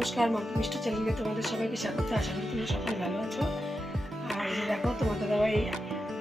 নমস্কার মাম্পু মিষ্টি চ্যানেলে তোমাদের সবাইকে স্বাগত। আশা করি তোমরা সবাই ভালো আছো। আর দেখো, তোমাদের দাবাই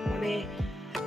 মানে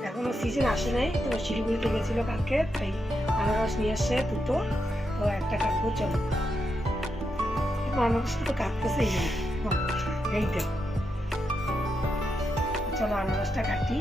এখনও সিজন আসে নাই, তো শিলিগুড়িতে গেছিল কালকে, তাই আনারস নিয়ে আসছে দুটো, তো একটা কাটবো, চলো। আনারস তো কাটতেছে এই তো চলো আনারসটা কাটি।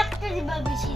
একটা দিবা বেশি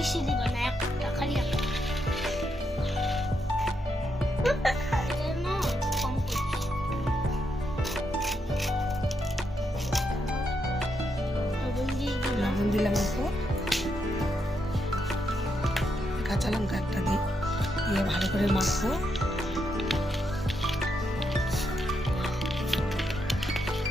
বেশি দিবা না একটা খালি। লবণ কাঁচা লঙ্কা একটা দিই দিয়ে ভালো করে মাখবো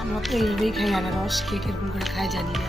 আমরা তো এইভাবেই খাই আনারস কে কীরকম করে খায় জানি না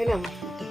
ভালো লাগে না আমার এটা।